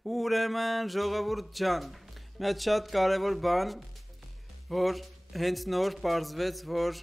Ու ուրեմն ժողովուրդ ջան, մի հատ շատ կարևոր բան, որ հենց նոր ողջվեց, որ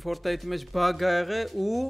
Fortnite-ի մեջ բագ ա եղել ու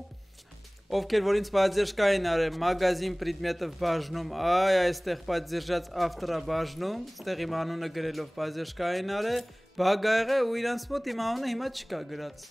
ովքեր որ ինձ բաժերկային արել մագազին պրեդմետով բաժնում, այ այստեղ բաժերժած ավտորա բաժնում, ստեղ իմ անունը գրելով բաժերկային արել, բագ ա եղել ու իրանց մոտ իմ անունը հիմա չկա գրած։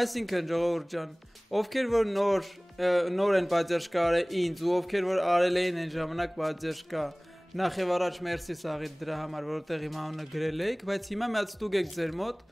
Այսինքն ժողովուրդ ջան, ովքեր որ նոր նոր են պատժկա արել ինձ ու ովքեր որ արել էին այն ժամանակ պատժկա նախ եւ առաջ մերսի սաղի դրա համար որտեղ իմ անունը գրել էիք բայց հիմա միած ստուգ եք ձեր մոտ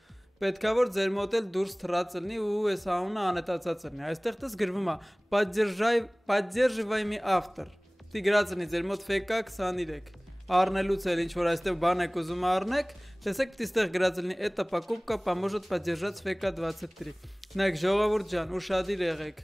պետքա որ ձեր մոտ էլ դուրս թռած լինի ու այս անունը անհետացած լինի այստեղ դες գրվում է поддержай поддерживаемый автор դի գրած լինի ձեր մոտ ֆեկա 23 առնելուց էլ ինչ որ այստեղ բան եք ուզում առնեք, տեսեք դիստեղ գրած լինի «Эта покупка поможет поддержать ФК 23»։ Նայեք, ժողովուրդ ջան, ուշադիր եղեք։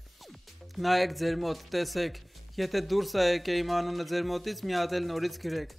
Նայեք ձեր մոտ, տեսեք, եթե դուրս ա եկե իմ անունը ձեր մոտից, մի հատ էլ նորից գրեք։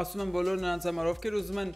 Ասում եմ բոլոր նրանց համար, ովքեր ուզում են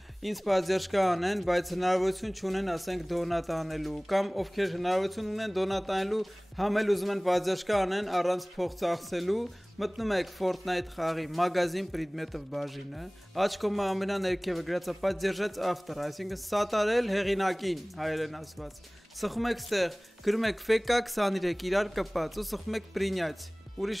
ինձ բաժերշկա անեն, բայց հնարավորություն չունեն, ասենք դոնատ անելու կամ ովքեր հնարավորություն ունեն դոնատ անելու, համ էլ ուզում են բաժերշկա անեն առանց փող ծախսելու, մտնում եք Fortnite խաղի մագազին предметов բաժինը, աչքոմը ամենաներքևը գրածա поддержать автор, այսինքն սատարել հեղինակին, հայերեն ասված։ Սխում եք ստեղ, գրում եք FK23 իրար կպած ու սխում եք принять։ Ուրիշ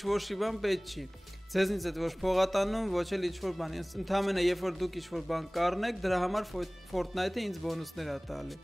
ոչի բան պետք չի ձեզնից այդ ոչ փողատանում, ոչ էլ ինչ-որ բան։ Ընդհանրապես երբ որ դուք ինչ-որ բան կառնեք, դրա համար Fortnite-ը ինձ բոնուսներ ա տալի։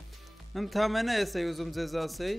Ընդհանրապես էս էի ուզում ձեզ ասեի,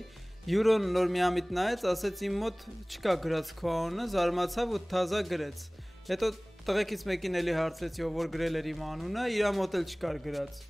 Յուրոն նոր միամիտ նայեց, ասեց իմ մոտ չկա գրած քո անունը, զարմացավ ու թազա գրեց։ Հետո տղեկից մեկին էլի հարցրեցի, ով որ գրել էր իմ անունը, իր մոտ էլ չկար գրած։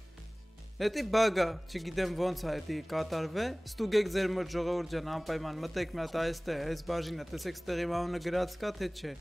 Էդի բագա, չգիտեմ ոնց է էդի կատարվե։ Ստուգեք ձեր մոտ ժողովուրդ ջան, անպայման մտեք մի հատ այստեղ, այս բաժինը, տեսեք ստեղ իմ անունը գրած կա թե չէ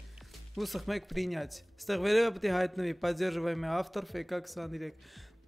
ու սխմեք принять։ Ստեղ վերևը պետք է հայտնվի поддерживаемый автор FK23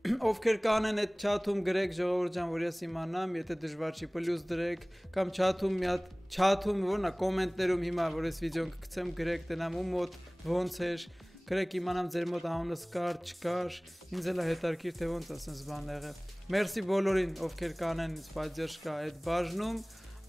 ովքեր կանեն այդ chat-ում գրեք ժողովուրդ ջան, որ ես իմանամ, եթե դժվար չի պլյուս դրեք կամ chat-ում մի հատ chat-ում որնա կոմենտներում հիմա որ այս վիդեոն կգցեմ գրեք տնամ ու մոտ ոնց էր գրեք իմանամ ձեր մոտ անունս կար, չկար, ինձ էլ է հետարքիր թե ոնց ասես բան եղել։ Մերսի բոլորին, ովքեր կանեն ինձ поддержка այդ բաժնում,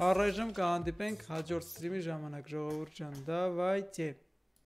առայժմ կհանդիպենք հաջորդ ստրիմի ժամանակ ժողովուրդ ջան, դավայտե